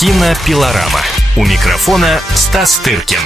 Кинопилорама. У микрофона Стас Тыркин.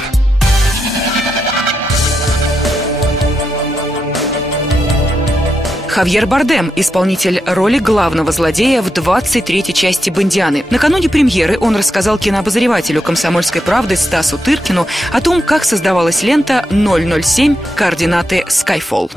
Хавьер Бардем, исполнитель роли главного злодея в 23-й части «Бондианы». Накануне премьеры он рассказал кинообозревателю «Комсомольской правды» Стасу Тыркину о том, как создавалась лента «007. Координаты Skyfall».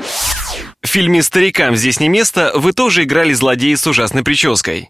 В фильме «Старикам здесь не место» вы тоже играли злодея с ужасной прической.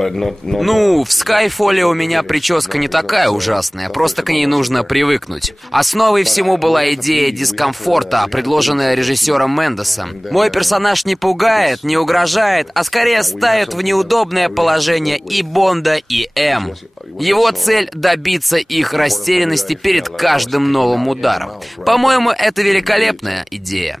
Ну, в Скайфоле у меня прическа не такая ужасная, просто к ней нужно привыкнуть. Основой всему была идея дискомфорта, предложенная режиссером Мендесом. Мой персонаж не пугает, не угрожает, а скорее ставит в неудобное положение и Бонда, и М. Его цель — добиться их растерянности перед каждым новым ударом. По-моему, это великолепная идея.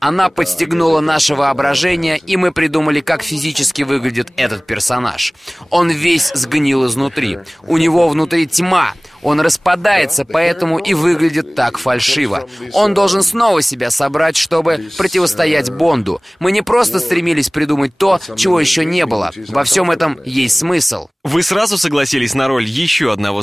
Она подстегнула наше воображение, и мы придумали, как физически выглядит этот персонаж. Он весь сгнил изнутри. У него внутри тьма. Он распадается, поэтому и выглядит так фальшиво. Он должен снова себя собрать, чтобы противостоять Бонду. Мы не просто стремились придумать то, чего еще не было. Во всем этом есть смысл. Вы сразу согласились на роль еще одного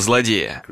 злодея?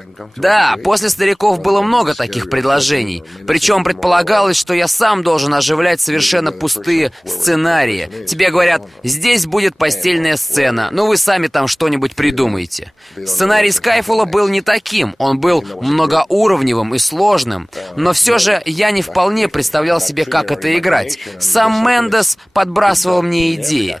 Да, после «Стариков» было много таких предложений. Причем предполагалось, что я сам должен оживлять совершенно пустые сценарии. Тебе говорят, здесь будет постельная сцена, но вы сами там что-нибудь придумаете. Сценарий Скайфола был не таким, он был многоуровневым и сложным. Но все же я не вполне представлял себе, как это играть. Сам Мендес подбрасывал мне идеи.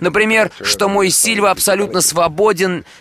Например, что мой Сильва абсолютно свободен,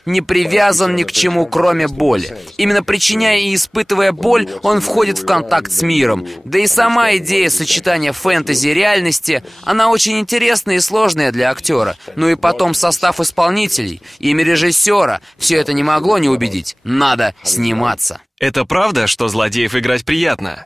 не привязан ни к чему, кроме боли. Именно причиняя и испытывая боль, он входит в контакт с миром. Да и сама идея сочетания фэнтези и реальности, она очень интересная и сложная для актера. Ну и потом состав исполнителей, имя режиссера, все это не могло не убедить. Надо сниматься. Это правда, что злодеев играть приятно?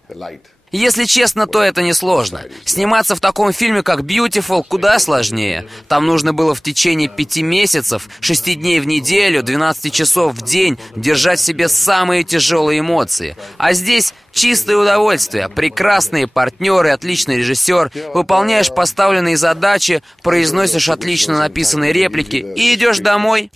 Если честно, то это несложно. Сниматься в таком фильме, как «Beautiful», куда сложнее. Там нужно было в течение пяти месяцев, шести дней в неделю, 12 часов в день держать в себе самые тяжелые эмоции. А здесь чистое удовольствие, прекрасные партнеры, отличный режиссер, выполняешь поставленные задачи, произносишь отлично написанные реплики и идешь домой.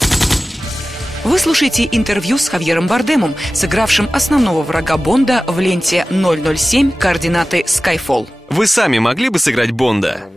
Вы слушаете интервью с Хавьером Бардемом, сыгравшим основного врага Бонда в ленте 007 координаты Skyfall. Вы сами могли бы сыграть Бонда?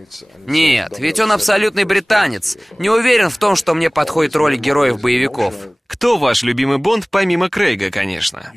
Нет, ведь он абсолютный британец. Не уверен в том, что мне подходит роль героев-боевиков. Кто ваш любимый Бонд, помимо Крейга, конечно?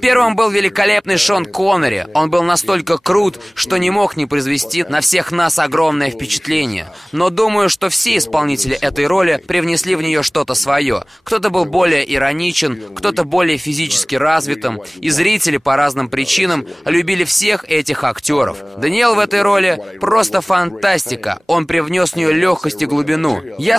Первым был великолепный Шон Коннери. Он был настолько крут, что не мог не произвести на всех нас огромное впечатление. Но думаю, что все исполнители этой роли привнесли в нее что-то свое. Кто-то был более ироничен, кто-то более физически развитым, и зрители по разным причинам любили всех этих актеров. Даниэл в этой роли просто фантастика. Он привнес в нее легкость и глубину. Я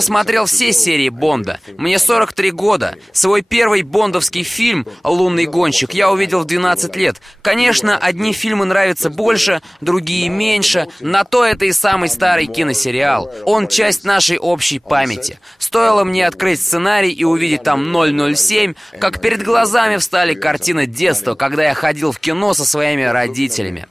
смотрел все серии Бонда. Мне 43 года. Свой первый бондовский фильм «Лунный гонщик» я увидел в 12 лет. Конечно, одни фильмы нравятся больше, другие меньше. На то это и самый старый киносериал. Он часть нашей общей памяти. Стоило мне открыть сценарий и увидеть там 007, как перед глазами встали картины детства, когда я ходил в кино со своими родителями.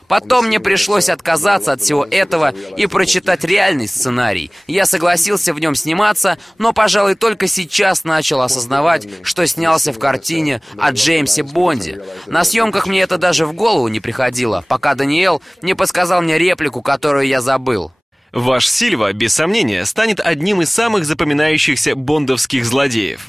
Потом мне пришлось отказаться от всего этого и прочитать реальный сценарий. Я согласился в нем сниматься, но, пожалуй, только сейчас начал осознавать, осознавать, что снялся в картине о Джеймсе Бонде. На съемках мне это даже в голову не приходило, пока Даниэл не подсказал мне реплику, которую я забыл. Ваш Сильва, без сомнения, станет одним из самых запоминающихся бондовских злодеев.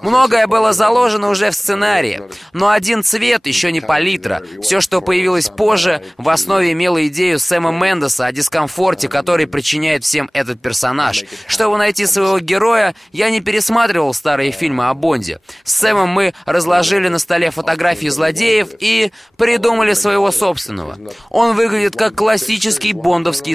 Многое было заложено уже в сценарии, но один цвет еще не палитра. Все, что появилось позже, в основе имело идею Сэма Мендеса о дискомфорте, который причиняет всем этот персонаж. Чтобы найти своего героя, я не пересматривал старые фильмы о Бонде. С Сэмом мы разложили на столе фотографии злодеев и придумали своего собственного. Он выглядит как классический бондовский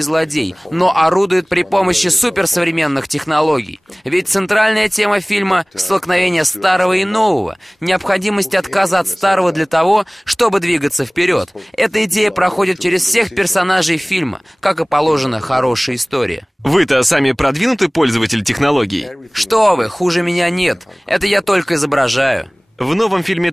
злодей, но но орудует при помощи суперсовременных технологий. Ведь центральная тема фильма — столкновение старого и нового, необходимость отказа от старого для того, чтобы двигаться вперед. Эта идея проходит через всех персонажей фильма, как и положено хорошей истории. Вы-то сами продвинутый пользователь технологий? Что вы, хуже меня нет. Это я только изображаю. В новом фильме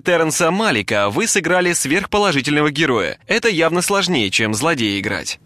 Терренса Малика вы сыграли сверхположительного героя. Это явно сложнее, чем злодея играть.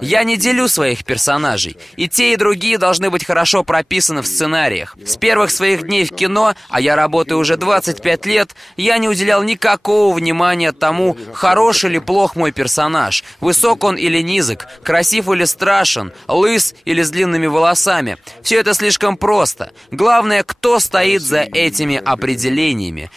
Я не делю своих персонажей. И те, и другие должны быть хорошо прописаны в сценариях. С первых своих дней в кино, а я работаю уже 25 лет, я не уделял никакого внимания тому, хорош или плох мой персонаж, высок он или низок, красив или страшен, лыс или с длинными волосами. Все это слишком просто. Главное, кто стоит за этими определениями.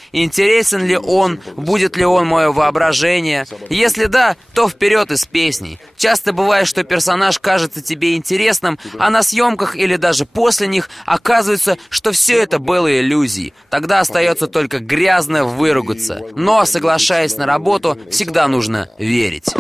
Интересен ли он, будет ли он мое воображение? Если да, то вперед из песней. Часто бывает, что персонаж кажется тебе интересным, а на съемках или даже после них оказывается, что все это было иллюзией. Тогда остается только грязно выругаться. Но, соглашаясь на работу, всегда нужно верить.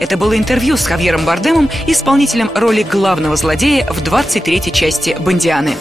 Это было интервью с Хавьером Бардемом, исполнителем роли главного злодея в 23-й части «Бондианы».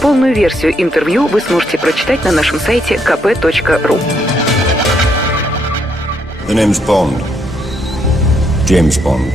Полную версию интервью вы сможете прочитать на нашем сайте kp.ru. The name's Bond. James Bond.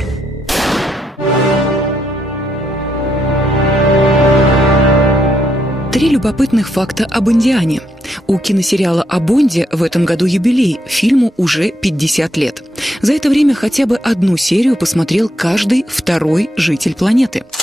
Три любопытных факта об Индиане. У киносериала о Бонде в этом году юбилей, фильму уже 50 лет. За это время хотя бы одну серию посмотрел каждый второй житель планеты –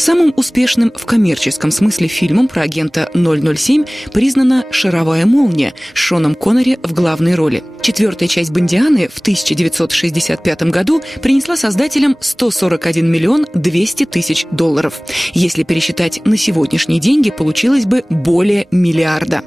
Самым успешным в коммерческом смысле фильмом про агента 007 признана «Шаровая молния» с Шоном Коннери в главной роли. Четвертая часть «Бондианы» в 1965 году принесла создателям 141 миллион 200 тысяч долларов. Если пересчитать на сегодняшние деньги, получилось бы более миллиарда.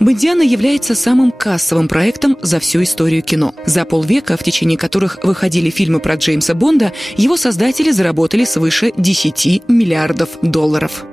«Бондиана» является самым кассовым проектом за всю историю кино. За полвека, в течение которых выходили фильмы про Джеймса Бонда, его создатели заработали свыше 10 миллиардов долларов.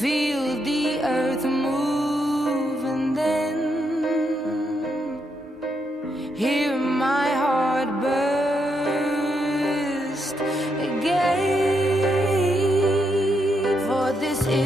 Feel the earth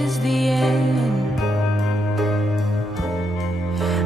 is the end.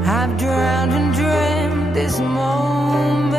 I've drowned and dreamt this moment.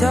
So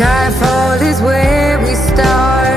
Skyfall is where we start.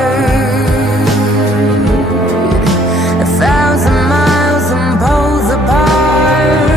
A thousand miles and poles apart.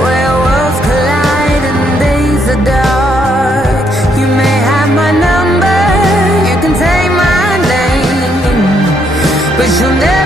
Where worlds collide and days are dark. You may have my number, you can take my name, but you'll never.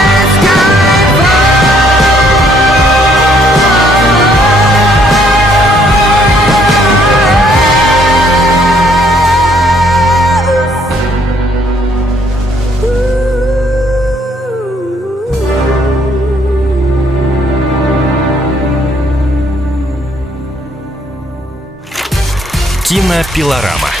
Кинопилорама.